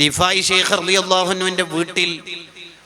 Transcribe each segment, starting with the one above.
റിഫായി ഷെയ്ഖ് അള്ളാഹുനുവിന്റെ വീട്ടിൽ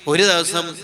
ഒരു ദിവസം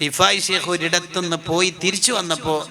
ദിഫായ് ഷെയ്ഖ് ഒരിടത്തുനിന്ന് പോയി തിരിച്ചു വന്നപ്പോൾ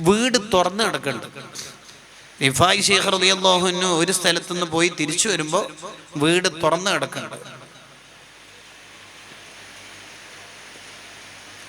വീട് തുറന്നു കിടക്കുന്നുണ്ട്. റിഫായി ഷെയ്ഖ് അള്ളാഹുനു ഒരു സ്ഥലത്തുനിന്ന് പോയി തിരിച്ചു വരുമ്പോൾ വീട് തുറന്നു കിടക്കുന്നുണ്ട്.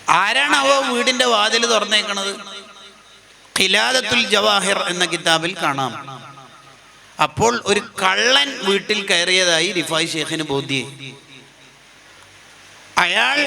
ആരാണാവോ വീടിന്റെ വാതിൽ തുറന്നേക്കണത്? ഖിലാദത്തുൽ ജവാഹിർ എന്ന കിതാബിൽ കാണാം. അപ്പോൾ ഒരു കള്ളൻ വീട്ടിൽ കയറിയതായി റിഫായ് ഷേഖിന് ബോധ്യേ അയാൾ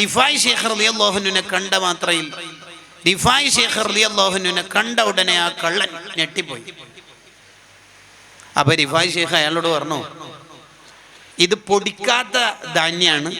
റിഫായ് ഷേഖ് റളിയല്ലാഹുവിനെ കണ്ട മാത്രയിൽ റിഫായ് ഷേഖ് റളിയല്ലാഹുവിനെ കണ്ട ഉടനെ ആ കള്ളൻ ഞെട്ടിപ്പോയി അപ്പൊ റിഫായ് ഷേഖ് അയാളോട് പറഞ്ഞു ഇത് പൊടിക്കാത്ത ധാന്യാണ്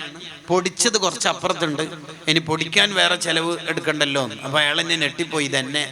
പൊടിച്ചത് കുറച്ച് അപ്പുറത്തുണ്ട് ഇനി പൊടിക്കാൻ വേറെ ചെലവ് എടുക്കണ്ടല്ലോ. അപ്പൊ അയാൾ എന്നെ ഞെട്ടിപ്പോയി ഇതെന്നെ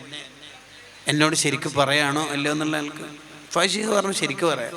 എന്നോട് ശരിക്കും പറയാണോ അല്ലോ എന്നുള്ള ആൾക്ക് ഫൈഷീഖ് പറഞ്ഞു ശരിക്കും പറയാം.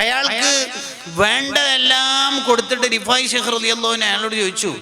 അയാൾക്ക് വേണ്ടതെല്ലാം കൊടുത്തിട്ട് റിഫായ് ഷെഹർ റളിയല്ലാഹുവിനെ അയാളോട് ചോദിച്ചു.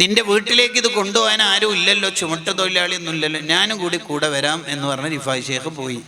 നിന്റെ വീട്ടിലേക്ക് ഇത് കൊണ്ടുപോകാൻ ആരും ഇല്ലല്ലോ ചുമട്ട തൊഴിലാളി ഒന്നും ഇല്ലല്ലോ ഞാനും കൂടി കൂടെ വരാം എന്ന് പറഞ്ഞ് റിഫായ് ഷേഖ് പോയി.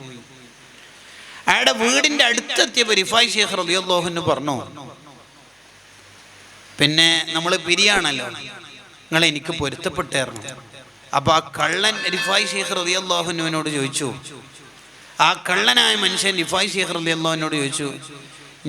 അയാളുടെ വീടിന്റെ അടുത്തെത്തിയപ്പോൾ റിഫായ് ഷേഖ് റളിയല്ലാഹുവിന് പറഞ്ഞു. പിന്നെ നമ്മൾ പിരിയാണല്ലോ നിങ്ങൾ എനിക്ക് പൊരുത്തപ്പെട്ടേർന്നു അപ്പൊ ആ കള്ളൻ റിഫായ് ഷേഖ് റളിയല്ലാഹുവിനോട് ചോദിച്ചു ആ കള്ളനായ മനുഷ്യൻ റിഫായ് ഷേഖ് റളിയല്ലാഹുവിനോട് ചോദിച്ചു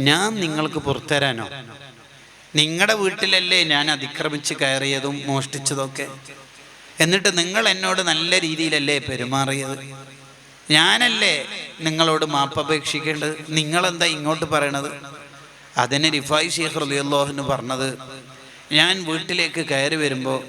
ഞാൻ നിങ്ങൾക്ക് പുറത്തുതരാനോ? നിങ്ങളുടെ വീട്ടിലല്ലേ ഞാൻ അതിക്രമിച്ച് കയറിയതും മോഷ്ടിച്ചതൊക്കെ? എന്നിട്ട് നിങ്ങൾ എന്നോട് നല്ല രീതിയിലല്ലേ പെരുമാറിയത്? ഞാനല്ലേ നിങ്ങളോട് മാപ്പപേക്ഷിക്കേണ്ടത് നിങ്ങളെന്താ ഇങ്ങോട്ട് പറയണത്? അതിന് റിഫായ് ഷെയ്ഖ് റളിയല്ലാഹുവിന് പറഞ്ഞത് ഞാൻ വീട്ടിലേക്ക് കയറി വരുമ്പോൾ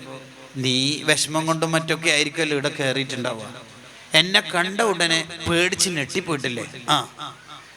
നീ വിഷമം കൊണ്ടും മറ്റൊക്കെ ആയിരിക്കുമല്ലോ ഇവിടെ കയറിയിട്ടുണ്ടാവുക. എന്നെ കണ്ട ഉടനെ പേടിച്ച് ഞെട്ടിപ്പോയിട്ടില്ലേ? ആ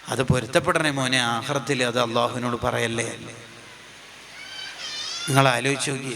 അത് പൊരുത്തപ്പെടണേ മോനെ ആഹ്റത്തിൽ അത് അള്ളാഹുവിനോട് പറയല്ലേ? നിങ്ങൾ ആലോചിച്ച് നോക്കി.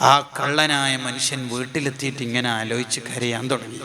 ആ കള്ളനായ മനുഷ്യൻ വീട്ടിലെത്തിയിട്ട് ഇങ്ങനെ ആലോചിച്ച് കരയാൻ തുടങ്ങി.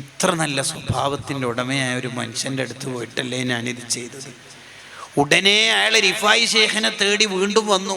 ഇത്ര നല്ല സ്വഭാവത്തിന്റെ ഉടമയായ ഒരു മനുഷ്യന്റെ അടുത്ത് പോയിട്ടല്ലേ ഞാനിത് ചെയ്തത്. ഉടനെ അയാൾ റിഫായി ശേഖനെ തേടി വീണ്ടും വന്നു.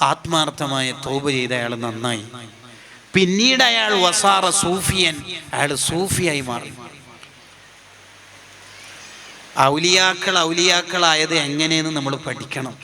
ആത്മാർത്ഥമായ തൗബ ചെയ്ത അയാൾ നന്നായി. പിന്നീട് അയാൾ വസാറ സൂഫിയൻ അയാൾ സൂഫിയായി മാറി. ഔലിയാക്കൾ ഔലിയാക്കളായത് എങ്ങനെയെന്ന് നമ്മൾ പഠിക്കണം.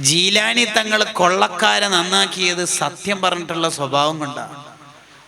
ജീലാനി തങ്ങൾ കൊള്ളക്കാരെ നന്നാക്കിയത് സത്യം പറഞ്ഞിട്ടുള്ള സ്വഭാവം കൊണ്ടാണ്.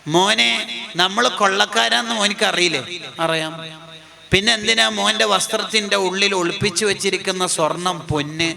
മോനെ നമ്മൾ കൊള്ളക്കാരാന്ന് മോനിക്ക് അറിയില്ലേ അറിയാം. പിന്നെ എന്തിനാ മോന്റെ വസ്ത്രത്തിന്റെ ഉള്ളിൽ ഒളിപ്പിച്ചു വെച്ചിരിക്കുന്ന സ്വർണം പൊന്ന്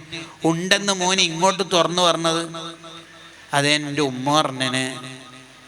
ഉണ്ടെന്ന് മോൻ ഇങ്ങോട്ട് തുറന്നു പറഞ്ഞത്? അതേ എന്റെ ഉമ്മ പറഞ്ഞന്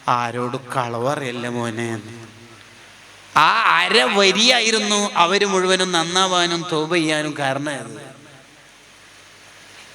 ആരോട് കളവറിയല്ല മോനെ? ആ അര വരിയായിരുന്നു അവർ മുഴുവനും നന്നാവാനും തോപ ചെയ്യാനും കാരണമായിരുന്നു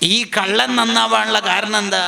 ഈ കള്ളൻ നന്നാവാനുള്ള കാരണം എന്താ?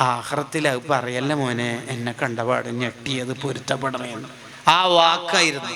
ആഹ്റത്തിൽ അത് പറയല്ല മോനെ എന്നെ കണ്ടപാട് ഞെട്ടിയത് പൊരുത്തപ്പെടണേന്ന്. ആ വാക്കായിരുന്നു.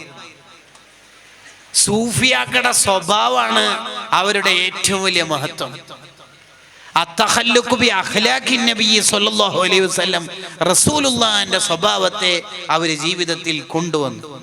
സൂഫിയാക്കടെ സ്വഭാവമാണ് അവരുടെ ഏറ്റവും വലിയ മഹത്വം. അത്തഹല്ലുഖു ബി അഖ്ലാഖി സല്ലല്ലാഹു അലൈഹി വസല്ലം സ്വഭാവത്തെ അവർ ജീവിതത്തിൽ കൊണ്ടുവന്നു.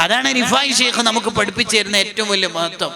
അതാണ് റിഫായി ഷേഖ് നമുക്ക് പഠിപ്പിച്ചു തരുന്ന ഏറ്റവും വലിയ മഹത്വം.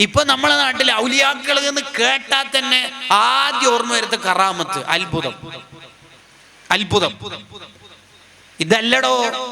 ഇപ്പൊ നമ്മളെ നാട്ടിൽ ഔലിയാക്കൾ എന്ന് കേട്ടാൽ തന്നെ ആദ്യം ഓർമ്മ വരുത്ത കറാമത്ത് അത്ഭുതം. അത്ഭുതം. ഇതല്ലടോ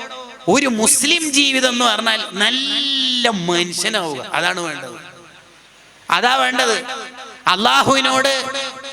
ഒരു മുസ്ലിം ജീവിതം എന്ന് പറഞ്ഞാൽ നല്ല മനുഷ്യനാവുക. അതാണ് വേണ്ടത്. അതാ വേണ്ടത്. അള്ളാഹുവിനോട്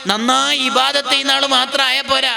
നന്നായി ഇബാദത്ത് ചെയ്യുന്ന ആൾ മാത്രമായ പോരാ.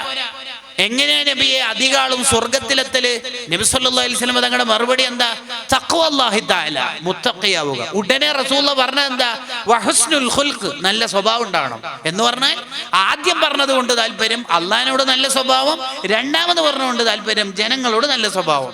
എങ്ങനെയാ നബിയെ അധികാളും സ്വർഗത്തിലെത്തൽ നബി വസല്ലം തങ്ങളുടെ മറുപടി എന്താ? തഖ്വല്ലാഹി തആല മുത്തഖിയാവുക. ഉടനെ റസൂലുള്ള പറഞ്ഞ എന്താ? വഹസ്നുൽ ഹുൽക്ക് നല്ല സ്വഭാവം ഉണ്ടാകണം എന്ന് പറഞ്ഞാൽ ആദ്യം പറഞ്ഞത് കൊണ്ട് താല്പര്യം അള്ളഹാനോട് നല്ല സ്വഭാവം രണ്ടാമത് പറഞ്ഞുകൊണ്ട് താല്പര്യം ജനങ്ങളോട് നല്ല സ്വഭാവം.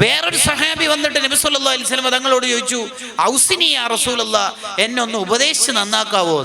വേറൊരു സഹാബി വന്നിട്ട് നബി സല്ലല്ലാഹു അലൈഹി വസല്ലം തങ്ങളോട് ചോദിച്ചു ഔസിനി യാ റസൂലല്ലാ എന്നെ ഒന്ന് ഉപദേശിച്ച് നന്നാക്കാവോ?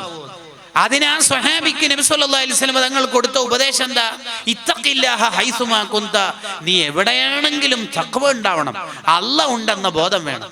അതിനാ സ്വഹാബിക്ക് നബി സല്ലല്ലാഹു അലൈഹി വസല്ലം തങ്ങൾ കൊടുത്ത ഉപദേശം എന്താ? ഇത്തഖില്ലാഹ ഹൈസുമാ കുന്ത. നീ എവിടെയാണെങ്കിലും തഖ്വ ഉണ്ടാവണം അല്ല ഉണ്ടെന്ന ബോധം വേണം.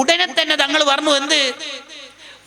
ഉടനെ തന്നെ തങ്ങൾ പറഞ്ഞു എന്ത്?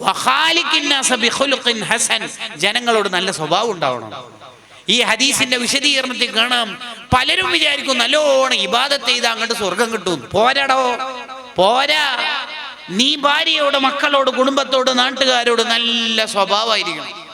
വഖാലിക്കിന്നാസ ബിഖുലുഖിൻ ഹസൻ. ജനങ്ങളോട് നല്ല സ്വഭാവം ഉണ്ടാവണം. ഈ ഹദീസിന്റെ വിശദീകരണത്തിൽ കാണാം. പലരും വിചാരിക്കും നല്ലോണം ഇബാദത്ത് ചെയ്ത് അങ്ങോട്ട് സ്വർഗം കിട്ടും. പോരാടോ? പോരാ. നീ ഭാര്യയോട് മക്കളോട് കുടുംബത്തോട് നാട്ടുകാരോട് നല്ല സ്വഭാവമായിരിക്കണം.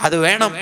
അത് വേണം.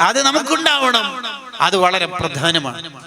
അത് നമുക്കുണ്ടാവണം. അത് വളരെ പ്രധാനമാണ്.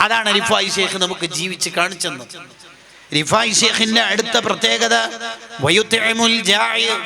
അതാണ് അരിഫായി ശേഖ് നമുക്ക് ജീവിച്ച് കാണിച്ചത് റിഫായി അടുത്ത പ്രത്യേകത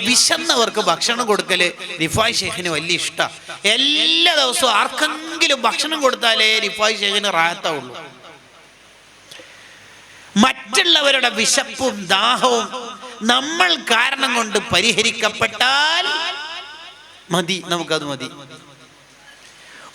വിശന്നവർക്ക് ഭക്ഷണം കൊടുക്കൽ റിഫായ് ഷേഖിന് വലിയ ഇഷ്ട. എല്ലാ ദിവസവും ആർക്കെങ്കിലും ഭക്ഷണം കൊടുത്താലേ റിഫായ് ഷേഖിന് റാത്തുള്ളൂ മറ്റുള്ളവരുടെ വിശപ്പും ദാഹവും നമ്മൾ കാരണം കൊണ്ട് പരിഹരിക്കപ്പെട്ടാൽ മതി നമുക്കത് മതി.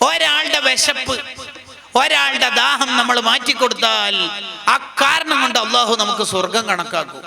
ഒരാളുടെ വിശപ്പ് ഒരാളുടെ ദാഹം നമ്മൾ മാറ്റിക്കൊടുത്താൽ ആ കാരണം കൊണ്ട് അള്ളാഹു നമുക്ക് സ്വർഗം കണക്കാക്കും.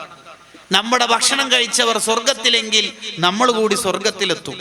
നമ്മുടെ ഭക്ഷണം കഴിച്ചവർ സ്വർഗത്തിലെങ്കിൽ നമ്മൾ കൂടി സ്വർഗത്തിലെത്തും.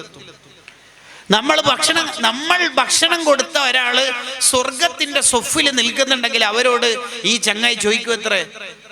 നമ്മൾ ഭക്ഷണം നമ്മൾ ഭക്ഷണം കൊടുത്ത ഒരാൾ സ്വർഗത്തിന്റെ സൊഫിൽ നിൽക്കുന്നുണ്ടെങ്കിൽ അവരോട് ഈ ചങ്ങായി ചോദിക്കും എത്ര?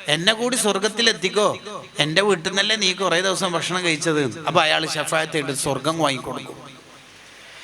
എന്നെ കൂടി സ്വർഗത്തിൽ എത്തിക്കോ എന്റെ വീട്ടിൽ നിന്നല്ലേ നീ കുറേ ദിവസം ഭക്ഷണം കഴിച്ചത്? അപ്പൊ അയാൾ ഷഫായത്തിട്ട് സ്വർഗം വാങ്ങിക്കൊടുക്കും.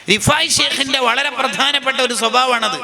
റിഫായ് ഷേഖിന്റെ വളരെ പ്രധാനപ്പെട്ട ഒരു സ്വഭാവമാണത്.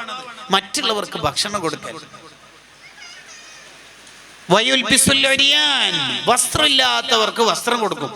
മറ്റുള്ളവർക്ക് ഭക്ഷണം കൊടുക്കൽ വയുൽപിസുല്ലൊരിയാൻ വസ്ത്രമില്ലാത്തവർക്ക് വസ്ത്രം കൊടുക്കും.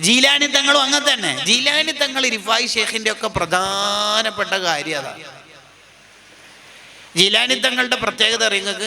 ജീലാനി തങ്ങളും അങ്ങനെ തന്നെ. ജീലാനി തങ്ങൾ ഇരിഫായി ഷേഖിന്റെ ഒക്കെ പ്രധാനപ്പെട്ട കാര്യം അതാ. ജീലാനി തങ്ങളുടെ പ്രത്യേകത അറിയുന്നത്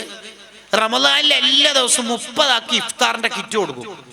റമദാനിൽ എല്ലാ ദിവസവും മുപ്പതാക്കി ഇഫ്താറിന്റെ കിറ്റ് കൊടുക്കും.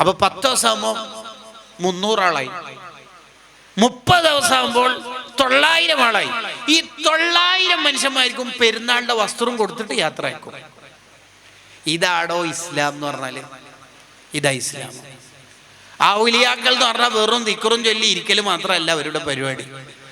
അപ്പൊ പത്ത് ദിവസം ദിവസമാകുമ്പോൾ മുന്നൂറാളായി. മുപ്പത് ദിവസമാകുമ്പോൾ തൊള്ളായിരം ആളായി. ഈ തൊള്ളായിരം മനുഷ്യന്മാർക്കും പെരുന്നാളിന്റെ വസ്ത്രം കൊടുത്തിട്ട് യാത്ര അയക്കും ഇതാടോ ഇസ്ലാം എന്ന് പറഞ്ഞാൽ ഇതാ ഇസ്ലാം. ഔലിയാക്കൾ എന്ന് പറഞ്ഞാൽ വെറും തിക്കറും ചൊല്ലി ഇരിക്കൽ മാത്രമല്ല അവരുടെ പരിപാടി.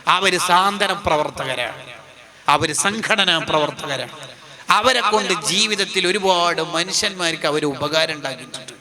അവർ സാന്ത്വന പ്രവർത്തകരാണ്. അവർ സംഘടനാ പ്രവർത്തകരാണ്. അവരെ കൊണ്ട് ജീവിതത്തിൽ ഒരുപാട് മനുഷ്യന്മാർക്ക് അവർ ഉപകാരം ഉണ്ടാക്കിയിട്ടുണ്ട്.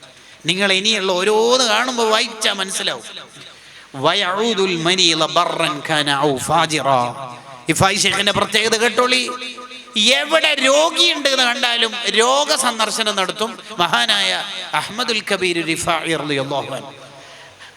നിങ്ങൾ ഇനിയുള്ള ഓരോന്ന് കാണുമ്പോൾ വായിച്ചാൽ മനസ്സിലാവും. ഷേഖിന്റെ പ്രത്യേകത കേട്ടോളി. എവിടെ രോഗിയുണ്ട് എന്ന് കണ്ടാലും രോഗ സന്ദർശനം നടത്തും. മഹാനായ അഹമ്മദുൽ കബീർ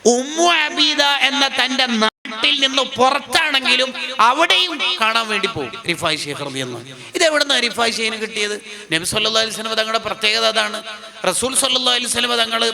ഉമ്മു അബീദ എന്ന തന്റെ നാട്ടിൽ നിന്ന് പുറത്താണെങ്കിലും അവിടെയും കാണാൻ വേണ്ടി പോകും. റിഫായ് ഷേഖ് എന്ന് ഇത് എവിടുന്ന റിഫായ് ഷെയ്ഖിന് കിട്ടിയത്? നബി സല്ലാ അലൈഹി വസല്ലം തങ്ങളുടെ പ്രത്യേകത അതാണ്. റസൂൽ സല്ലാ അലൈഹി വസല്ലം തങ്ങൾ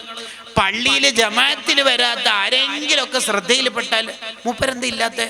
പള്ളിയിൽ ജമാഅത്തിന് വരാത്ത ആരെങ്കിലും ഒക്കെ ശ്രദ്ധയിൽപ്പെട്ടാൽ മൂപ്പരെന്താ ഇല്ലാത്ത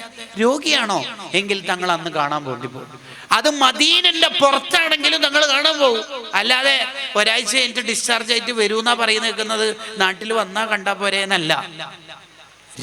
രോഗിയാണോ? എങ്കിൽ തങ്ങൾ അന്ന് കാണാൻ വേണ്ടി പോകും. അത് മദീനന്റെ പുറത്താണെങ്കിലും തങ്ങൾ കാണാൻ പോകും. അല്ലാതെ ഒരാഴ്ച കഴിഞ്ഞിട്ട് ഡിസ്ചാർജ് ആയിട്ട് വരൂ എന്നാ പറയുന്ന നിൽക്കുന്നത് നാട്ടിൽ വന്നാ കണ്ടാ പോരെ എന്നല്ല.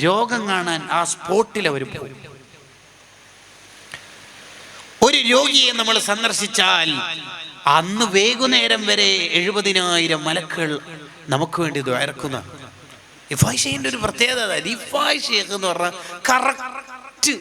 രോഗം കാണാൻ ആ സ്പോട്ടിൽ അവർ പോകും. ഒരു രോഗിയെ നമ്മൾ സന്ദർശിച്ചാൽ അന്ന് വൈകുന്നേരം വരെ എഴുപതിനായിരം മലക്കുകൾ നമുക്ക് വേണ്ടി ദ്വാരക്കുന്ന ഇഫായ് ഷെയ്ഖിന്റെ ഒരു പ്രത്യേകത ഇഫായ് ഷെയ്ഖ് എന്ന് പറഞ്ഞാൽ കറക്റ്റ്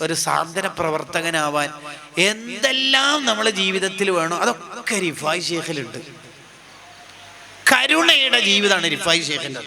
ഒരു സാന്ത്വന പ്രവർത്തകനാവാൻ എന്തെല്ലാം നമ്മളെ ജീവിതത്തിൽ വേണോ അതൊക്കെ റിഫായ് ഷെയ്ഖിലുണ്ട് കരുണയുടെ ജീവിതമാണ് റിഫായ് ഷെയ്ഖിന്റെ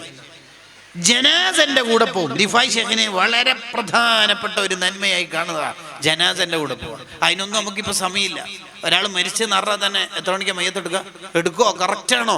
ജനാസന്റെ കൂടെ പോകും റിഫായ് ഷെഖിനെ വളരെ പ്രധാനപ്പെട്ട ഒരു നന്മയായി കാണുക ജനാസന്റെ കൂടെ പോകും അതിനൊന്നും നമുക്കിപ്പോ സമയമില്ല. ഒരാൾ മരിച്ച് നറ തന്നെ എത്ര മണിക്ക് എടുക്കോ കറക്റ്റ് ആണോ?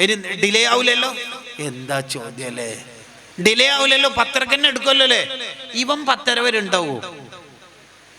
ഇനി ഡിലേ ആവില്ലല്ലോ? എന്താ ചോദ്യം അല്ലേ ഡിലേ ആവില്ലല്ലോ? പത്തരക്ക് തന്നെ എടുക്കുമല്ലോ അല്ലേ? ഇവൻ പത്തര വരെ ഉണ്ടാവോ?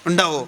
ഉണ്ടാവോ?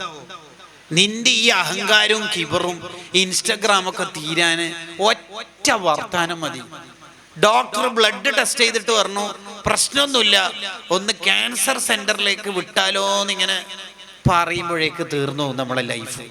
നിന്റെ ഈ അഹങ്കാരവും കിബറും ഇൻസ്റ്റഗ്രാമൊക്കെ തീരാന് ഒറ്റ വർത്താനം മതി. ഡോക്ടർ ബ്ലഡ് ടെസ്റ്റ് ചെയ്തിട്ട് പറഞ്ഞു പ്രശ്നമൊന്നുമില്ല ഒന്ന് ക്യാൻസർ സെന്ററിലേക്ക് വിട്ടാലോ എന്നിങ്ങനെ പറയുമ്പോഴേക്ക് തീർന്നു നമ്മളെ ലൈഫ്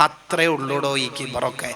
അത്രേ ഉള്ളൂടോ ഈ കിബറൊക്കെ.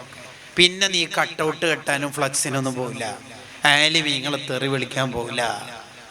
പിന്നെ നീ കട്ടൗട്ട് കെട്ടാനും ഫ്ലക്സിനൊന്നും പോവില്ല. ആലിമീങ്ങളെ തെറി വിളിക്കാൻ പോവില്ല.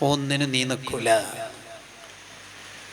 ഒന്നിനും നീ നിൽക്കൂല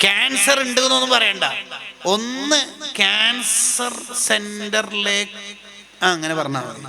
ക്യാൻസർ ഉണ്ട് എന്നൊന്നും പറയണ്ട. ഒന്ന് ക്യാൻസർ സെന്ററിലേക്ക് അങ്ങനെ പറഞ്ഞാൽ മതി.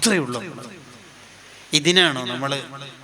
അത്രേ ഉള്ളൂ ഇതിനാണോ നമ്മൾ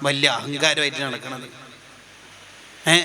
വലിയ അഹങ്കാരമായിട്ട് നടക്കുന്നത് ഏ?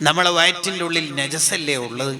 നമ്മളെ വയറ്റിന്റെ ഉള്ളിൽ നജസല്ലേ ഉള്ളത്?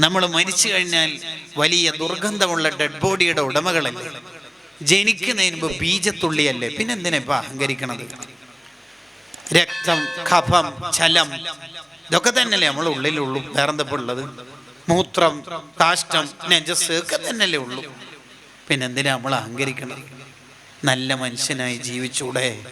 നമ്മൾ മരിച്ചു കഴിഞ്ഞാൽ വലിയ ദുർഗന്ധമുള്ള ഡെഡ് ബോഡിയുടെ ഉടമകളല്ലേ? ജനിക്കുന്നതിന് മുമ്പ് ബീജത്തുള്ളിയല്ലേ? പിന്നെ എന്തിനാ ഇപ്പൊ അഹങ്കരിക്കണത്? രക്തം കഫം ചലം ഇതൊക്കെ തന്നെയല്ലേ നമ്മൾ ഉള്ളിലുള്ളൂ. വേറെന്താ ഉള്ളത്? മൂത്രം കാഷ്ടം നജസ് ഒക്കെ തന്നെയല്ലേ ഉള്ളൂ. പിന്നെ എന്തിനാ നമ്മൾ അഹങ്കരിക്കണം നല്ല മനുഷ്യനായി ജീവിച്ചൂടെ?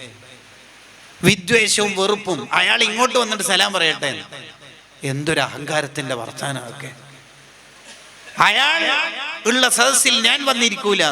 വിദ്വേഷവും വെറുപ്പും. അയാൾ ഇങ്ങോട്ട് വന്നിട്ട് സലാം പറയട്ടെ? എന്തൊരു അഹങ്കാരത്തിന്റെ വർത്താനമൊക്കെ. അയാൾ ഉള്ള സദസ്സിൽ ഞാൻ വന്നിരിക്കൂല.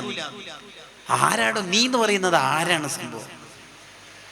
ആരാണോ നീ എന്ന് പറയുന്നത് ആരാണ് സംഭവം?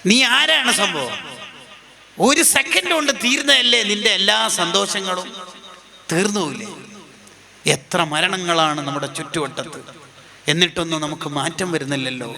നീ ആരാണ് സംഭവം? ഒരു സെക്കൻഡ് കൊണ്ട് തീർന്നതല്ലേ നിന്റെ എല്ലാ സന്തോഷങ്ങളും? തീർന്നുമില്ലേ എത്ര മരണങ്ങളാണ് നമ്മുടെ ചുറ്റുവട്ടത്ത്? എന്നിട്ടൊന്നും നമുക്ക് മാറ്റം വരുന്നില്ലല്ലോ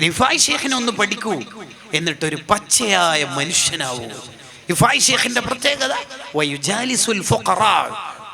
റിഫായ് ഷേഖിനെ ഒന്ന് പഠിക്കൂ എന്നിട്ടൊരു പച്ചയായ മനുഷ്യനാവൂ റിഫായ് ഷേഖിന്റെ പ്രത്യേകത.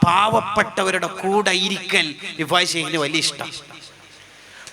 പാവപ്പെട്ടവരുടെ കൂടെ ഇരിക്കൽ റിഫായ് ഷേഖിന് വലിയ ഇഷ്ടം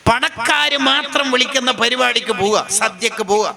പണക്കാര് മാത്രം വിളിക്കുന്ന പരിപാടിക്ക് പോവുക സദ്യക്ക് പോവുക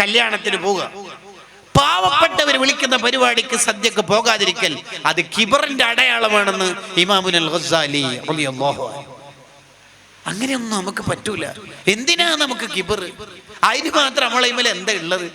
കല്യാണത്തിന് പോവുക പാവപ്പെട്ടവർ വിളിക്കുന്ന പരിപാടിക്ക് സദ്യക്ക് പോകാതിരിക്കൽ അത് കിബറിന്റെ അടയാളമാണെന്ന് ഇമാമുൽ ഖസാലി അള്ളാഹു. അങ്ങനെയൊന്നും നമുക്ക് പറ്റൂല. എന്തിനാ നമുക്ക് കിബർ അതിന് മാത്രം നമ്മളെ എന്താ ഉള്ളത്?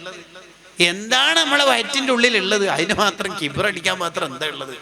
എന്താണ് നമ്മളെ വയറ്റിന്റെ ഉള്ളിൽ ഉള്ളത് അതിന് മാത്രം കിബർ അടിക്കാൻ മാത്രം എന്താ ഉള്ളത്?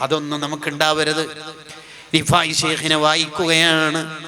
അതൊന്നും നമുക്ക് ഉണ്ടാവരുത്. റിഫായി ഷേഖിനെ വായിക്കുകയാണ്.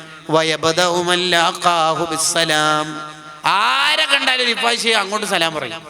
ആരെ കണ്ടാലും റിഫായി ഷേഖ് അങ്ങോട്ട് സലാം പറയും.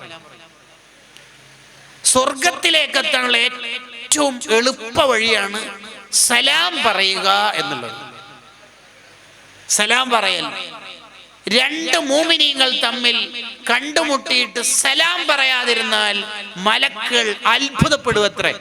സ്വർഗത്തിലേക്ക് എത്താനുള്ള ഏറ്റവും എളുപ്പ വഴിയാണ് സലാം പറയുക എന്നുള്ളത്. സലാം പറയൽ. രണ്ട് മൂമിനീങ്ങൾ തമ്മിൽ കണ്ടുമുട്ടിയിട്ട് സലാം പറയാതിരുന്നാൽ മലക്കൾ അത്ഭുതപ്പെടുവത്രേ.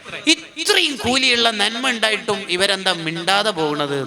ഇത്രയും കൂലിയുള്ള നന്മ ഉണ്ടായിട്ടും ഇവരെന്താ മിണ്ടാതെ പോകുന്നത്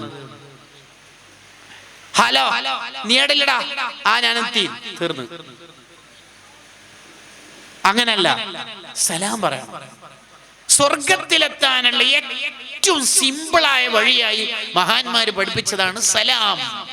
ഹലോ നീ എടല്ലടാ ആ ഞാനെത്തി തീർന്നു. അങ്ങനല്ല. സലാം പറയണം. സ്വർഗത്തിലെത്താനുള്ള ഏറ്റവും സിമ്പിളായ വഴിയായി മഹാന്മാര് പഠിപ്പിച്ചതാണ് സലാം.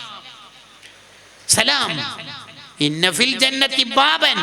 സലാം. ഇന്ന ഫിൽ ജന്നത്തി ബാബൻ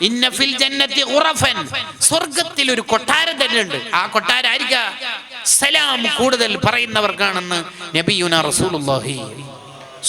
ഇന്ന ഫിൽ ജന്നത്തി ഉറഫൻ. സ്വർഗത്തിൽ ഒരു കൊട്ടാരം തന്നെ ഉണ്ട് ആ കൊട്ടാരം ആയിരിക്കാം? സലാം കൂടുതൽ പറയുന്നവർക്കാണെന്ന് നബിയുന റസൂലുള്ളാഹി.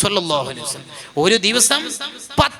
സ്വല്ലല്ലാഹു അലൈഹി വസല്ലം. ഒരു ദിവസം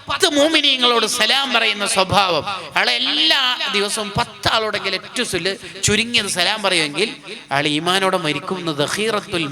പത്ത് മോമിനിയങ്ങളോട് സലാം പറയുന്ന സ്വഭാവം. അയാളെ എല്ലാ ദിവസവും പത്ത് ആളോടെങ്കിലും ഏറ്റവും ചൊല്ല് ചുരുങ്ങിയത് സലാം പറയുമെങ്കിൽ അയാൾ ഈമാനോടെ മരിക്കുന്നത് എന്ന് ദഖീറത്തുൽ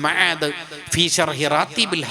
ഫീ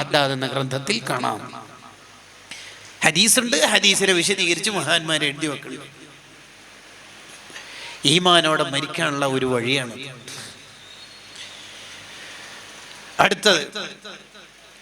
ഹദ്ദാദ് എന്ന ഗ്രന്ഥത്തിൽ കാണാം. ഹദീസുണ്ട് ഹദീസിനെ വിശദീകരിച്ച് മഹാന്മാരെ എഴുതി വെക്കുന്നു ഈമാനോടെ മരിക്കാനുള്ള ഒരു വഴിയാണ്. അടുത്തത്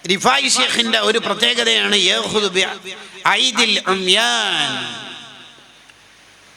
റിഫായി ഷേഖിന്റെ ഒരു പ്രത്യേകതയാണ്.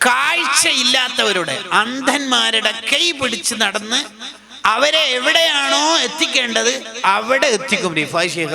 കാഴ്ചയില്ലാത്തവരുടെ അന്ധന്മാരുടെ കൈ പിടിച്ച് നടന്ന് അവരെ എവിടെയാണോ എത്തിക്കേണ്ടത് അവിടെ എത്തിക്കും റിഫായ് ഷേഖ്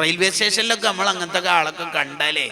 റെയിൽവേ സ്റ്റേഷനിലൊക്കെ നമ്മൾ അങ്ങനത്തെ ആളൊക്കെ കണ്ടാലേ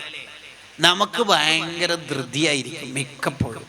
നമുക്ക് ഭയങ്കര ധൃതിയായിരിക്കും മിക്കപ്പോഴും.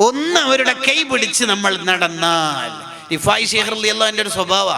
ഒന്ന് അവരുടെ കൈ പിടിച്ച് നമ്മൾ നടന്നാൽ. റിഫായ് ഷേഖ് എന്റെ ഒരു സ്വഭാവ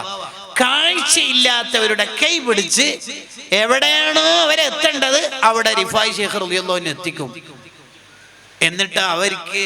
കാഴ്ചയില്ലാത്തവരുടെ കൈ പിടിച്ച് എവിടെയാണോ അവരെത്തേണ്ടത് അവിടെ റിഫായ് ഷേഖ് റളിയല്ലാഹുവിനെ എത്തിക്കും. എന്നിട്ട് അവർക്ക്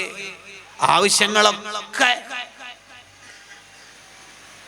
ആവശ്യങ്ങളൊക്കെ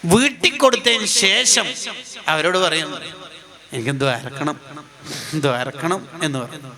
വീട്ടിൽ കൊടുത്തതിന് ശേഷം അവരോട് പറയുന്നു എനിക്ക് എന്തോ അരക്കണം എന്ന് പറയുന്നു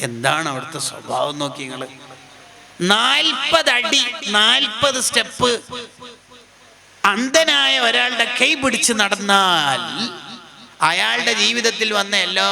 എന്താണ് അവിടുത്തെ സ്വഭാവം നോക്കി നിങ്ങൾ നാൽപ്പത് അടി നാൽപ്പത് സ്റ്റെപ്പ് അന്ധനായ ഒരാളുടെ കൈ പിടിച്ച് നടന്നാൽ അയാളുടെ ജീവിതത്തിൽ വന്ന എല്ലാ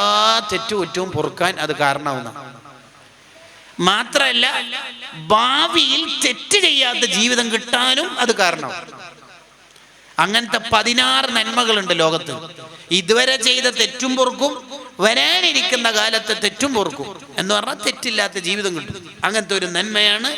തെറ്റുകുറ്റവും പൊറുക്കാൻ അത് കാരണമാവുന്നതാണ് മാത്രല്ല ഭാവിയിൽ തെറ്റ് ചെയ്യാത്ത ജീവിതം കിട്ടാനും അത് കാരണം അങ്ങനത്തെ പതിനാറ് നന്മകളുണ്ട് ലോകത്ത്. ഇതുവരെ ചെയ്ത തെറ്റും പൊറുക്കും വരാനിരിക്കുന്ന കാലത്ത് തെറ്റും പൊറുക്കും. എന്ന് പറഞ്ഞാൽ തെറ്റില്ലാത്ത ജീവിതം കിട്ടും. അങ്ങനത്തെ ഒരു നന്മയാണ്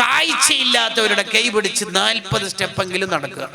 കാഴ്ചയില്ലാത്തവരുടെ കൈ പിടിച്ച് നാൽപ്പത് സ്റ്റെപ്പെങ്കിലും നടക്കുക.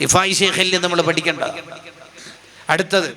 ഇഫായി ഷേഖിൽ നമ്മൾ പഠിക്കേണ്ട. അടുത്തത്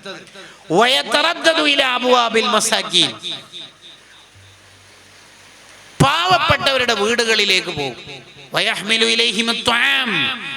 പാവപ്പെട്ടവരുടെ വീടുകളിലേക്ക് പോകും.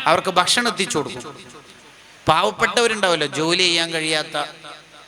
അവർക്ക് ഭക്ഷണം എത്തിച്ചു കൊടുക്കും. പാവപ്പെട്ടവരുണ്ടാവല്ലോ ജോലി ചെയ്യാൻ കഴിയാത്ത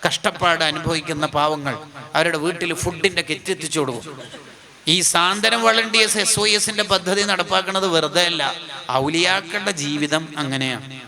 കഷ്ടപ്പാട് അനുഭവിക്കുന്ന പാവങ്ങൾ. അവരുടെ വീട്ടിൽ ഫുഡിന്റെ കിറ്റ് എത്തിച്ചു കൊടുക്കും. ഈ സാന്ത്വനം വളണ്ടിയേഴ്സ് എസ് ഒ എസിന്റെ പദ്ധതി നടപ്പാക്കുന്നത് വെറുതെ അല്ല. ഔലിയാക്കളുടെ ജീവിതം അങ്ങനെയാണ്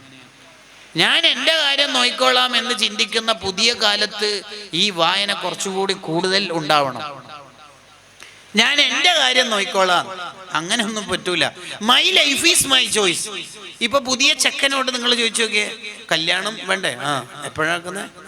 ഞാൻ എന്റെ കാര്യം നോക്കിക്കോളാം എന്ന് ചിന്തിക്കുന്ന പുതിയ കാലത്ത് ഈ വായന കുറച്ചുകൂടി കൂടുതൽ ഉണ്ടാവണം. ഞാൻ എന്റെ കാര്യം നോക്കിക്കോളാം. അങ്ങനെ ഒന്നും പറ്റൂല. My life is my choice ഇപ്പൊ പുതിയ ചെക്കനോട് നിങ്ങൾ ചോദിച്ചു നോക്കിയേ. കല്യാണം വേണ്ടേ? ആ എപ്പോഴാക്കുന്നത്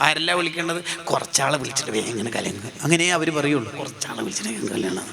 ആരല്ല വിളിക്കേണ്ടത്? കുറച്ചാളെ വിളിച്ചിട്ട് വേഗം കല്യാണം അങ്ങനെ അവർ പറയുള്ളൂ. കുറച്ചാളെ വിളിച്ചിട്ട് വേഗം കല്യാണം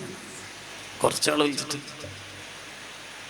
കുറച്ചാളെ വിളിച്ചിട്ട്.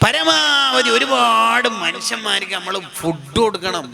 പരമാവധി ഒരുപാട് മനുഷ്യന്മാർക്ക് നമ്മൾ ഫുഡ് കൊടുക്കണം.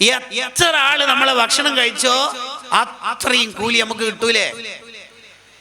എത്ര ആൾ നമ്മളെ ഭക്ഷണം കഴിച്ചോ അത്രയും കൂലി നമുക്ക് കിട്ടൂലേ?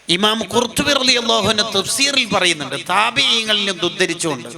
ഇമാം ഖുർത്തുബി റളിയല്ലാഹുവിന്റെ തഫ്സീറിൽ പറയുന്നുണ്ട് താബിഈങ്ങളിൽ നിന്ന് ഉദ്ധരിച്ചുകൊണ്ട്.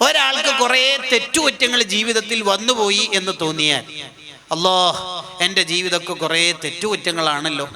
ഒരാൾക്ക് കുറേ തെറ്റുകുറ്റങ്ങൾ ജീവിതത്തിൽ വന്നുപോയി എന്ന് തോന്നിയാൽ അല്ലോ എന്റെ ജീവിതമൊക്കെ കുറേ തെറ്റുകുറ്റങ്ങളാണല്ലോ.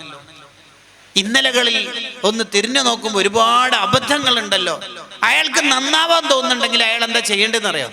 ഇന്നലകളിൽ ഒന്ന് തിരിഞ്ഞു നോക്കുമ്പോൾ ഒരുപാട് അബദ്ധങ്ങളുണ്ടല്ലോ. അയാൾക്ക് നന്നാവാൻ തോന്നുന്നുണ്ടെങ്കിൽ അയാൾ എന്താ ചെയ്യേണ്ടതെന്ന് അറിയാം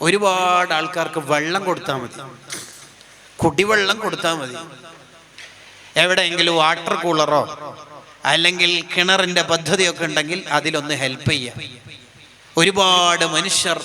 ഒരുപാട് ആൾക്കാർക്ക് വെള്ളം കൊടുത്താൽ മതി. കുടിവെള്ളം കൊടുത്താൽ മതി. എവിടെയെങ്കിലും വാട്ടർ കൂളറോ അല്ലെങ്കിൽ കിണറിന്റെ പദ്ധതിയൊക്കെ ഉണ്ടെങ്കിൽ അതിലൊന്ന് ഹെൽപ്പ് ചെയ്യാം ഒരുപാട് മനുഷ്യർ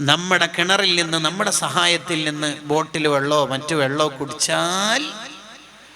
നമ്മുടെ കിണറിൽ നിന്ന് നമ്മുടെ സഹായത്തിൽ നിന്ന് ബോട്ടിൽ വെള്ളമോ മറ്റു വെള്ളമോ കുടിച്ചാൽ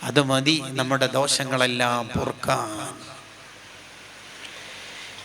അത് മതി. നമ്മുടെ ദോഷങ്ങളെല്ലാം പൊറുക്കാൻ.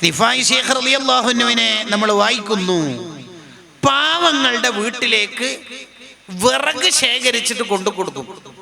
റിഫായി നമ്മൾ വായിക്കുന്നു. പാവങ്ങളുടെ വീട്ടിലേക്ക് വിറക് ശേഖരിച്ചിട്ട് കൊണ്ടു കൊടുക്കും.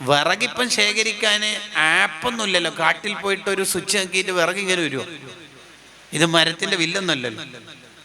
വിറകിപ്പം ശേഖരിക്കാൻ ആപ്പൊന്നുമില്ലല്ലോ. കാട്ടിൽ പോയിട്ട് ഒരു സ്വിച്ച് ആക്കിയിട്ട് വിറക് ഇങ്ങനെ വരുമോ ഇത് മരത്തിന്റെ വില്ലൊന്നുമല്ലല്ലോ.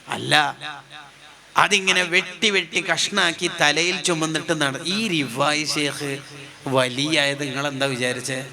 അല്ല അതിങ്ങനെ വെട്ടി വെട്ടി കഷ്ണാക്കി തലയിൽ ചുമന്നിട്ട് നട ഈ റിവായി ഷേഖ് വലിയായത് നിങ്ങൾ എന്താ വിചാരിച്ചേ?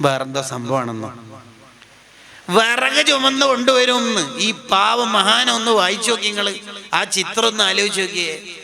വേറെന്തോ സംഭവമാണെന്നോ? വിറക് ചുമന്ന് കൊണ്ടുവരും ഈ പാവ മഹാനൊന്ന് വായിച്ചു നോക്കി നിങ്ങൾ ആ ചിത്രം ഒന്ന് ആലോചിച്ച് നോക്കിയേ.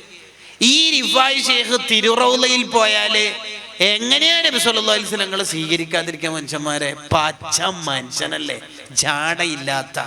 ഈ റിഫായി ഷേഖ് തിരുറൗലയിൽ പോയാൽ എങ്ങനെയാണ് നബിസ്വല്ലാസ്ലങ്ങൾ സ്വീകരിക്കാതിരിക്കാൻ മനുഷ്യന്മാരെ? പച്ച മനുഷ്യനല്ലേ. ജാടയില്ലാത്ത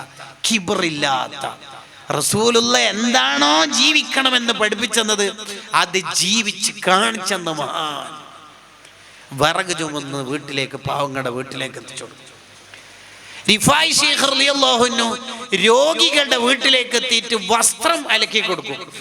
കിബറില്ലാത്ത. റസൂലുള്ള എന്താണോ ജീവിക്കണമെന്ന് പഠിപ്പിച്ചെന്നത് അത് ജീവിച്ച് കാണിച്ചെന്ന് മഹാൻ വിറക് ചുമന്ന് വീട്ടിലേക്ക് പാവങ്ങളുടെ വീട്ടിലേക്ക് എത്തിച്ചു രോഗികളുടെ വീട്ടിലേക്ക് എത്തിയിട്ട് വസ്ത്രം അലക്കി കൊടുക്കും.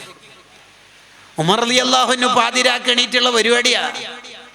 ഉമർ അലി അള്ളാഹുനു പാതിരാക്കണീറ്റുള്ള പരിപാടിയാ.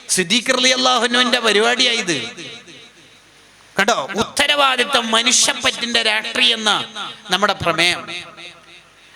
സിദ്ദീഖ് അലി അള്ളാഹുനുവിന്റെ പരിപാടിയാ ഇത്. കേട്ടോ ഉത്തരവാദിത്വം മനുഷ്യപ്പറ്റിന്റെ രാഷ്ട്രീയം എന്ന നമ്മുടെ പ്രമേയം.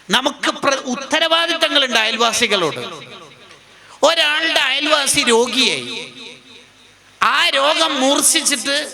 നമുക്ക് ഉത്തരവാദിത്തങ്ങളുണ്ട് അയൽവാസികളോട്. ഒരാളുടെ അയൽവാസി രോഗിയായി ആ രോഗം മൂർച്ഛിച്ചിട്ട്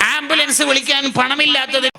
ആംബുലൻസ് വിളിക്കാൻ പണമില്ലാത്തത്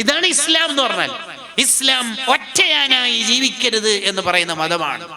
ഇതാണ് ഇസ്ലാം എന്ന് പറഞ്ഞാൽ. ഇസ്ലാം ഒറ്റയാനായി ജീവിക്കരുത് എന്ന് പറയുന്ന മതമാണ്.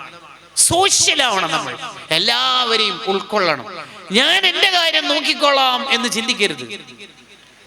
സോഷ്യലാവണം നമ്മൾ. എല്ലാവരെയും ഉൾക്കൊള്ളണം. ഞാൻ എന്റെ കാര്യം നോക്കിക്കൊള്ളാം എന്ന് ചിന്തിക്കരുത്.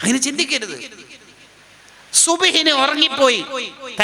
അങ്ങനെ ചിന്തിക്കരുത്. സുബിഹിന് ഉറങ്ങിപ്പോയി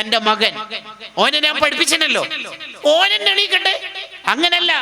തന്റെ മകൻ. ഓനെ ഞാൻ പഠിപ്പിച്ചനല്ലോ. ഓനെന്നെ എണീക്കട്ടെ. അങ്ങനല്ല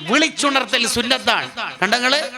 വിളിച്ചുണർത്തൽ സുന്നത്താണ്. കണ്ടങ്ങൾ?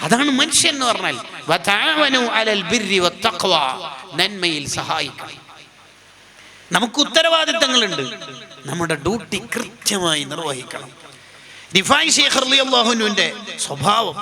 അതാണ് മനുഷ്യൻ എന്ന് പറഞ്ഞാൽ നന്മയിൽ സഹായിക്കണം. നമുക്ക് ഉത്തരവാദിത്തങ്ങളുണ്ട്. നമ്മുടെ ഡ്യൂട്ടി കൃത്യമായി നിർവഹിക്കണം. റിഫായ് അലി അള്ളാഹുനുവിന്റെ സ്വഭാവം.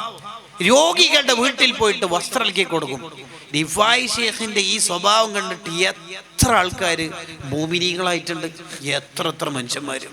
രോഗികളുടെ വീട്ടിൽ പോയിട്ട് വസ്ത്രം ഇളക്കി കൊടുക്കും. റിഫായ് ഷേഖിന്റെ ഈ സ്വഭാവം കണ്ടിട്ട് എത്ര ആൾക്കാർ ഭൂമിനീകളായിട്ടുണ്ട് എത്ര എത്ര മനുഷ്യന്മാർ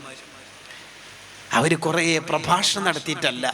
അവർ കുറേ പ്രഭാഷണം നടത്തിയിട്ടല്ല.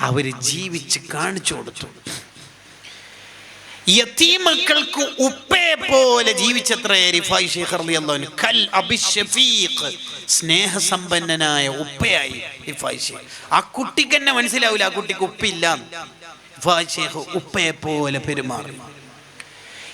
അവർ ജീവിച്ച് കാണിച്ചു കൊടുത്തു. യത്തീമക്കൾക്ക് ഉപ്പേ പോലെ ജീവിച്ചത്രേ റിഫായ് ശേഖർ കൽ അബിഷഫീഖ് സ്നേഹസമ്പന്നനായ ഉപ്പയായി റിഫായ് ശേഖ് ആ കുട്ടിക്ക് തന്നെ മനസ്സിലാവില്ല ആ കുട്ടിക്ക് ഉപ്പില്ല. റിഫായ് ശേഖ് ഉപ്പയെ പോലെ പെരുമാറി.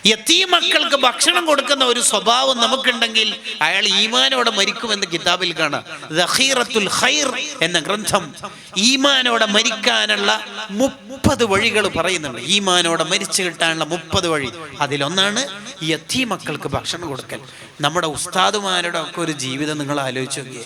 യത്തീമക്കൾക്ക് ഭക്ഷണം കൊടുക്കുന്ന ഒരു സ്വഭാവം നമുക്കുണ്ടെങ്കിൽ അയാൾ ഈമാനോടെ മരിക്കുമെന്ന് കിതാബിൽ കാണാം. ദഖീറത്തുൽ ഖൈർ എന്ന ഗ്രന്ഥം ഈമാനോടെ മരിക്കാനുള്ള മുപ്പത് വഴികൾ പറയുന്നുണ്ട്. ഈമാനോടെ മരിച്ചു കിട്ടാനുള്ള മുപ്പത് വഴി. അതിലൊന്നാണ് യത്തീമക്കൾക്ക് ഭക്ഷണം കൊടുക്കൽ. നമ്മുടെ ഉസ്താദുമാരുടെ ഒക്കെ ഒരു ജീവിതം നിങ്ങൾ ആലോചിച്ചു നോക്കിയേ.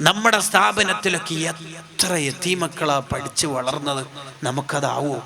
നമ്മുടെ സ്ഥാപനത്തിലൊക്കെ എത്ര യത്തീമക്കളാ പഠിച്ചു വളർന്നത് നമുക്കതാവോ?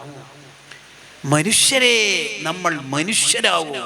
മനുഷ്യരെ നമ്മൾ മനുഷ്യരാവൂ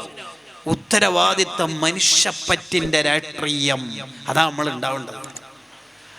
ഉത്തരവാദിത്തം മനുഷ്യപ്പറ്റിന്റെ രാഷ്ട്രീയം. അതാ നമ്മൾ ഉണ്ടാവേണ്ടത്.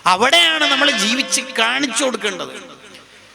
അവിടെയാണ് നമ്മൾ ജീവിച്ച് കാണിച്ചു കൊടുക്കേണ്ടത്.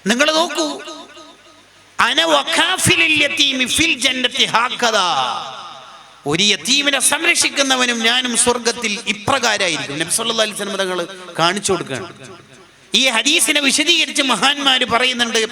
നിങ്ങൾ നോക്കൂ. ഒരു യത്തീമിനെ സംരക്ഷിക്കുന്നവനും ഞാനും സ്വർഗത്തിൽ ഇപ്രകാരമായിരിക്കും നബി സല്ലല്ലാഹു അലൈഹി തങ്ങൾ കാണിച്ചു കൊടുക്കുകയാണ്. ഈ ഹദീസിനെ വിശദീകരിച്ച് മഹാന്മാര് പറയുന്നുണ്ട്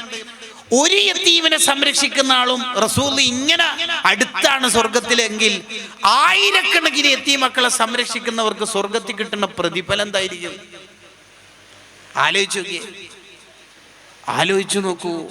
ഒരു യത്തീമിനെ സംരക്ഷിക്കുന്ന ആളും റസൂൽ ഇങ്ങനെ അടുത്താണ് സ്വർഗത്തിലെങ്കിൽ ആയിരക്കണക്കിന് യത്തീമക്കളെ സംരക്ഷിക്കുന്നവർക്ക് സ്വർഗത്തിൽ കിട്ടുന്ന പ്രതിഫലം എന്തായിരിക്കും? ആലോചിച്ചു നോക്കിയേ. ആലോചിച്ചു നോക്കൂ.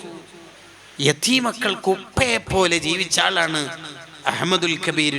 യത്തീ മക്കൾ കുപ്പയെ പോലെ ജീവിച്ച ആളാണ് അഹമ്മദുൽ കബീർ.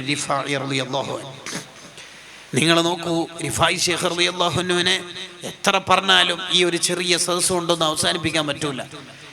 നിങ്ങൾ നോക്കൂ റിഫായ് ഷേഖ് അള്ളാഹുനുവിനെ എത്ര പറഞ്ഞാലും ഈ ഒരു ചെറിയ സദസ് കൊണ്ടൊന്നും അവസാനിപ്പിക്കാൻ പറ്റൂല.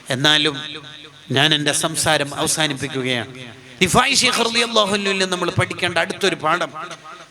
എന്നാലും ഞാൻ എന്റെ സംസാരം അവസാനിപ്പിക്കുകയാണ്. നമ്മൾ പഠിക്കേണ്ട അടുത്തൊരു പാഠം.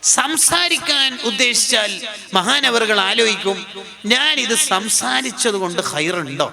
സംസാരിക്കാൻ ഉദ്ദേശിച്ചാൽ മഹാനവറുകൾ ആലോചിക്കും ഞാൻ ഇത് സംസാരിച്ചത് കൊണ്ട് ഹൈറുണ്ടോ?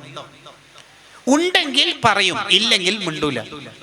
ഉണ്ടെങ്കിൽ പറയും ഇല്ലെങ്കിൽ മിണ്ടൂല.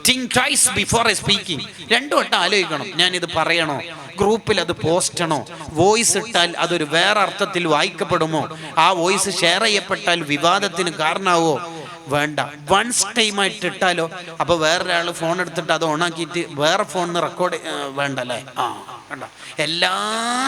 തിങ്ക് ബിഫോർ എ സ്പീക്കിംഗ് രണ്ടു വട്ടം ആലോചിക്കണം ഞാൻ ഇത് പറയണോ? ഗ്രൂപ്പിൽ അത് പോസ്റ്റണോ വോയിസ് ഇട്ടാൽ അതൊരു വേറെ അർത്ഥത്തിൽ വായിക്കപ്പെടുമോ? ആ വോയിസ് ഷെയർ ചെയ്യപ്പെട്ടാൽ വിവാദത്തിന് കാരണമാവോ വേണ്ട. വൺസ് ടൈം ആയിട്ട് ഇട്ടാലോ? അപ്പൊ വേറൊരാൾ ഫോൺ എടുത്തിട്ട് അത് ഓണാക്കിയിട്ട് വേറെ ഫോണിന് റെക്കോർഡ് വേണ്ട അല്ലേ ആ വേണ്ട. എല്ലാ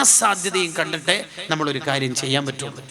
സാധ്യതയും കണ്ടിട്ട് ഒരു കാര്യം ചെയ്യാൻ പറ്റുള്ളൂ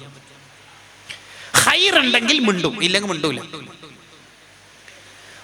ഹൈറുണ്ടെങ്കിൽ മിണ്ടും. ഇല്ലെങ്കിൽ മിണ്ടൂല.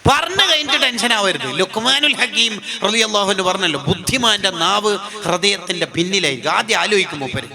പറഞ്ഞു കഴിഞ്ഞിട്ട് ടെൻഷൻ ആവരുത്. ലുക്മാനുൽ ഹക്കീം റളിയല്ലാഹു പറഞ്ഞല്ലോ ബുദ്ധിമാന്റെ നാവ് ഹൃദയത്തിന്റെ പിന്നിലായിരിക്കും. ആദ്യം ആലോചിക്കും മൂപ്പര്.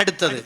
അടുത്തത്.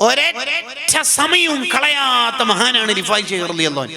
ഒരൊറ്റ സമയവും കളയാത്ത മഹാനാണ് റിഫായ് ഷെയ്ഖ് റളിയല്ലാഹു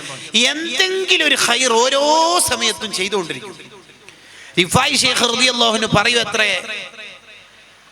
എന്തെങ്കിലും ഒരു ഹൈർ ഓരോ സമയത്തും ചെയ്തുകൊണ്ടിരിക്കും. റിഫായ് ഷെയ്ഖ് റളിയല്ലാഹുവിന് പറയൂ എത്രേ?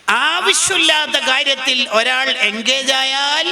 ആവശ്യമില്ലാത്ത കാര്യത്തിൽ ഒരാൾ എൻഗേജ് ആയാൽ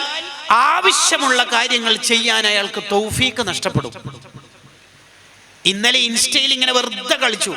ആവശ്യമുള്ള കാര്യങ്ങൾ ചെയ്യാൻ അയാൾക്ക് തൗഫീക്ക് നഷ്ടപ്പെടും. ഇന്നലെ ഇൻസ്റ്റയിൽ ഇങ്ങനെ വെറുതെ കളിച്ചു.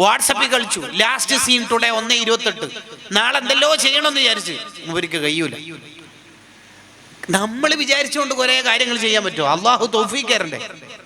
വാട്സപ്പിൽ കളിച്ചു. ലാസ്റ്റ് സീൻ ടുഡേ ഒന്ന് ഇരുപത്തെട്ട്. നാളെ എന്തെല്ലോ ചെയ്യണമെന്ന് വിചാരിച്ച് ഇവർക്ക് കഴിയൂല. നമ്മൾ വിചാരിച്ചുകൊണ്ട് കുറെ കാര്യങ്ങൾ ചെയ്യാൻ പറ്റുമോ? അള്ളാഹു തോഫിക്കാറുണ്ടേ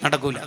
നടക്കൂല.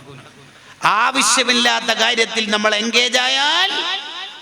ആവശ്യമില്ലാത്ത കാര്യത്തിൽ നമ്മൾ എൻഗേജ് ആയാൽ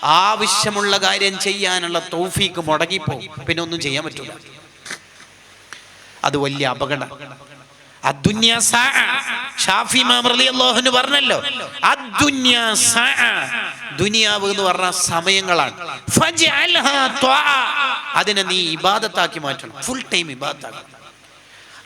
ആവശ്യമുള്ള കാര്യം ചെയ്യാനുള്ള തൗഫീക്ക് മുടങ്ങിപ്പോ പിന്നെ ഒന്നും ചെയ്യാൻ പറ്റൂല. അത് വലിയ അപകടം. ഷാഫി റളിയല്ലാഹുവിന് പറഞ്ഞല്ലോ. ദുനിയാവ് എന്ന് പറഞ്ഞ സമയങ്ങളാണ്. അതിനെ നീ ഇബാദത്താക്കി മാറ്റണം. ഫുൾ ടൈം ഇബാദത്താക്കണം.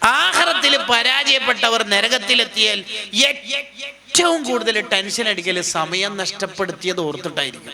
ആഹാരത്തിൽ പരാജയപ്പെട്ടവർ നരകത്തിലെത്തിയാൽ ഏറ്റവും കൂടുതൽ ടെൻഷൻ അടിക്കൽ സമയം നഷ്ടപ്പെടുത്തിയത് ഓർത്തിട്ടായിരിക്കും.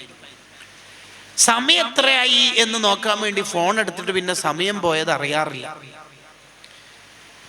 സമയം എത്രയായി എന്ന് നോക്കാൻ വേണ്ടി ഫോൺ എടുത്തിട്ട് പിന്നെ സമയം പോയത് അറിയാറില്ല.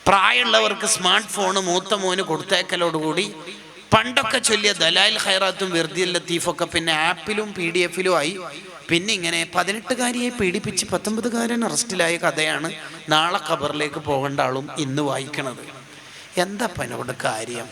പ്രായമുള്ളവർക്ക് സ്മാർട്ട് ഫോണ് മൂത്ത മോന് കൊടുത്തേക്കലോടുകൂടി. പണ്ടൊക്കെ ചൊല്ലിയ ദലാൽ ഹൈറാത്തും വെറുതെ ലത്തീഫൊക്കെ പിന്നെ ആപ്പിലും പി ഡി എഫിലും ആയി. പിന്നെ ഇങ്ങനെ പതിനെട്ടുകാരിയെ പീഡിപ്പിച്ച് പത്തൊമ്പതുകാരൻ അറസ്റ്റിലായ കഥയാണ് നാളെ ഖബറിലേക്ക് പോകേണ്ട ആളും ഇന്ന് വായിക്കണത്. എന്താ പനോട് കാര്യം?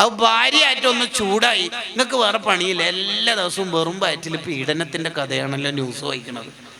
അത് ഭാര്യയായിട്ടൊന്ന് ചൂടായി. നിങ്ങൾക്ക് വേറെ പണിയില്ല. എല്ലാ ദിവസവും വെറും വയറ്റിൽ പീഡനത്തിന്റെ കഥയാണല്ലോ ന്യൂസ് വായിക്കണത്.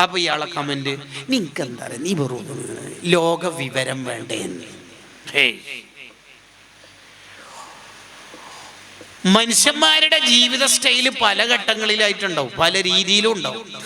അപ്പൊ ഇയാളെ കമന്റ് നിങ്ങക്ക് എന്താ പറയുക നീ വെറും ലോക വിവരം വേണ്ടേന്ന് മനുഷ്യന്മാരുടെ ജീവിത സ്റ്റൈൽ പല ഘട്ടങ്ങളിലായിട്ടുണ്ടാവും പല രീതിയിലും ഉണ്ടാവും.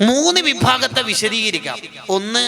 മൂന്ന് വിഭാഗത്തെ വിശദീകരിക്കാം. ഒന്ന്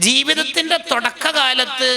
ജീവിതത്തിന്റെ തുടക്കകാലത്ത്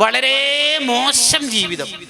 വളരെ മോശം ജീവിതം.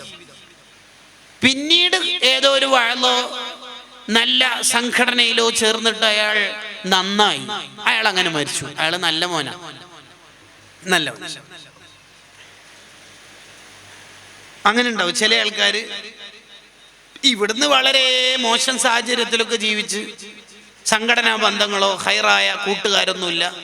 പിന്നീട് ഏതോ ഒരു വഴലോ നല്ല സംഘടനയിലോ ചേർന്നിട്ട് അയാൾ നന്നായി. അയാൾ അങ്ങനെ മരിച്ചു. അയാൾ നല്ല മോന. നല്ല. അങ്ങനെ ഉണ്ടാവും. ചില ആൾക്കാര് ഇവിടുന്ന് വളരെ മോശം സാഹചര്യത്തിലൊക്കെ ജീവിച്ച് സംഘടനാ ബന്ധങ്ങളോ ഹൈറായ കൂട്ടുകാരൊന്നുമില്ല.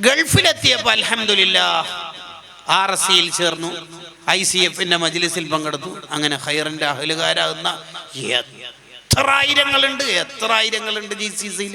ഗൾഫിലെത്തിയപ്പോൾ അലഹമില്ല ആർ എസ് സിയിൽ ചേർന്നു. ഐ സി എഫിന്റെ മജ്ലിസിൽ പങ്കെടുത്തു. അങ്ങനെ ഹൈറിന്റെ അഹലുകാരാകുന്ന എത്ര ആയിരങ്ങളുണ്ട് എത്ര ആയിരങ്ങളുണ്ട് ജി സി സിയിൽ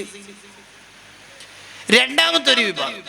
രണ്ടാമത്തെ ഒരു വിഭാഗം.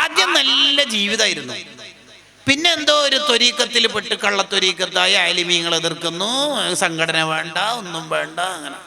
ആദ്യം നല്ല ജീവിതമായിരുന്നു പിന്നെ എന്തോ ഒരു ത്വരീക്കത്തിൽ പെട്ട് കള്ളത്തൊരീക്കത്തായി അയലിമീങ്ങൾ എതിർക്കുന്നു. സംഘടന വേണ്ട ഒന്നും വേണ്ട അങ്ങനെ.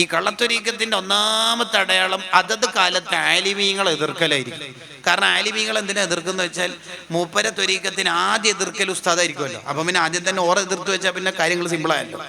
ഈ കള്ളത്തൊരീക്കത്തിന്റെ ഒന്നാമത്തെ അടയാളം അതത് കാലത്ത് ആലിമീങ്ങൾ എതിർക്കലായിരിക്കും. കാരണം ആലിമീങ്ങൾ എന്തിനാ എതിർക്കുന്ന വെച്ചാൽ മൂപ്പര ത്വരീക്കത്തിന് ആദ്യം എതിർക്കൽ ഉസ്താദായിരിക്കുമല്ലോ. അപ്പം പിന്നെ ആദ്യം തന്നെ ഓർ എതിർത്ത് വെച്ചാൽ പിന്നെ കാര്യങ്ങൾ സിമ്പിളായല്ലോ